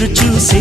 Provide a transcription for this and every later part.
ఎదురు చూసే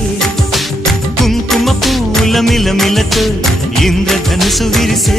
కుంకుమ పూల మిలమిలతో ఇంద్రధనుసు విరిసే.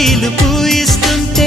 పిలుపు పూయిస్తుంటే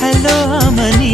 హలో అమని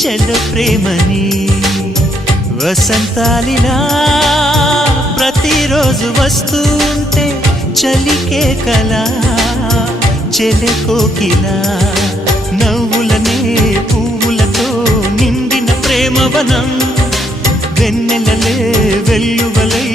చెల్ల ప్రేమని వసంతాలిలా ప్రతిరోజు వస్తూ ఉంటే చలికే కలా చెలె కోకిలా నవ్వులనే పువ్వులతో నిండిన ప్రేమవనం వెన్నెలలే వెల్లువలై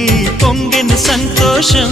పొంగిన సంతోషం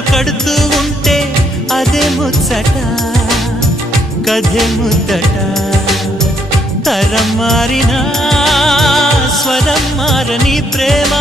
ఎదే కడుతూ ఉంటే అదే ముచ్చట కథే ముద్దట. తరం మారినా స్వరం మారని ప్రేమ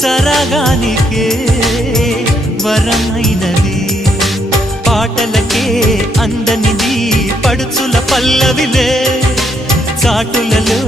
సరగానికే వరమైనది. పాటలకే అందనిది పడుచుల పల్లవిలే చాటులలో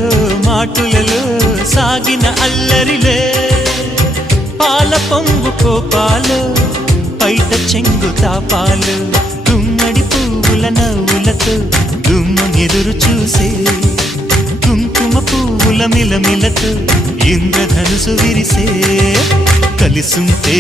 మాటులలో సాగిన అల్లరిలే. పాల పొంగు కోపాలు పైట చెంగు తాపాలు గుమ్మడి పువ్వుల నవ్వులతో గుమ్మనెదురు చూసే కుంకుమ పువ్వుల మిలమిలతో ఇంద్రధనుసు విరిసే. కలిసుంటే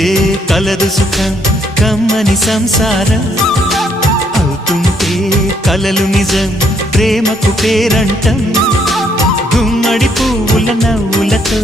కలదు సుఖం కమ్మని సంసారం. అవుతుంటే కలలు నిజం ప్రేమకు పేరంటం. గుమ్మడి పువ్వుల నవ్వులతో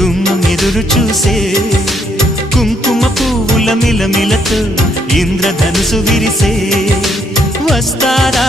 గుమ్మం ఎదురు చూసే కుంకుమ పువ్వుల మిలమిలతో ఇంద్రధనుసు విరిసే వస్తారా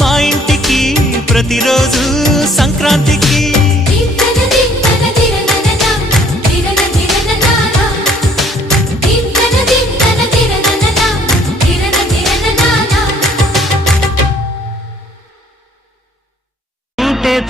మా ఇంటికి? ప్రతిరోజు సంక్రాంతికి.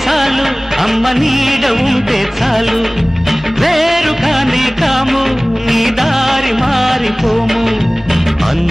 చాలు అమ్మ నీడ ఉంటే చాలు.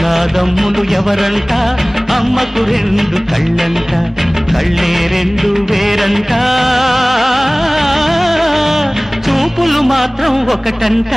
అన్నాదమ్ములు ఎవరంట? అమ్మకు రెండు కళ్ళంట కళ్ళే రెండు వేరంట. చూపులు మాత్రం ఒకటంట.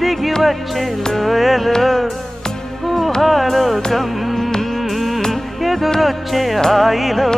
దిగి వచ్చే లోయలో ఊహాలోకం ఎదురొచ్చే హాయిలో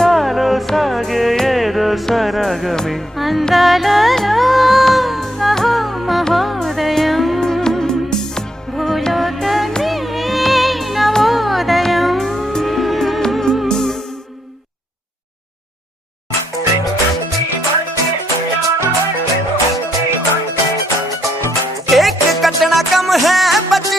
నాలో సాగే ఏదో సరగమే. అందాలలో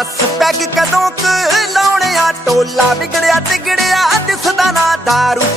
ਦੱਸ ਪੈਗ ਕਦੋਂ ਕ ਲਾਉਣਿਆ ਟੋਲਾ ਵਿਗੜਿਆ ਟਿਗੜਿਆ ਦਿਸਦਾ ਨਾ दारू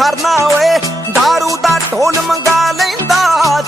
ਸਰਨਾ ਓਏ दारू ਦਾ ਢੋਲ ਮੰਗਾ ਲੈਂਦਾ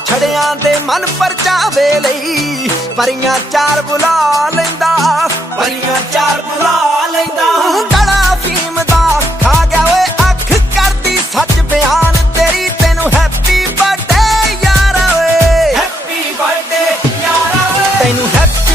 ਛੜਿਆਂ ਦੇ ਮਨ ਪਰਚਾਵੇ ਲਈ। ਪਰੀਆਂ ਚਾਰ ਬੁਲਾ ਲੈਂਦਾ ਪਰੀਆਂ ਚਾਰ ਬੁਲਾ ਲੈਂਦਾ। ਗਲਾ ਫੀਮ ਦਾ ਖਾ ਗਿਆ ਓਏ ਅੱਖ ਕਰਦੀ ਸੱਚ ਬਿਆਨ। ਤੇਰੀ ਤੈਨੂੰ ਹੈਪੀ ਬਰਥਡੇ ਯਾਰਾ ਓਏ। ਹੈਪੀ ਬਰਥਡੇ ਯਾਰਾ ਓਏ। ਤੈਨੂੰ ਹੈਪੀ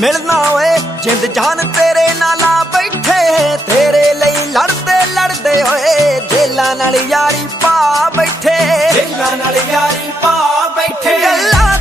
ਮਿਲਣਾ ਓਏ ਜਿੰਦ ਜਾਨ ਤੇਰੇ ਨਾਲ ਆ ਬੈਠੇ। ਤੇਰੇ ਲਈ ਲੜਦੇ ਲੜਦੇ ਓਏ ਜੇਲਾਂ ਨਾਲ ਯਾਰੀ ਪਾ ਬੈਠੇ। ਜੇਲਾਂ ਨਾਲ ਯਾਰੀ ਪਾ ਬੈਠੇ। ਗੱਲਾਂ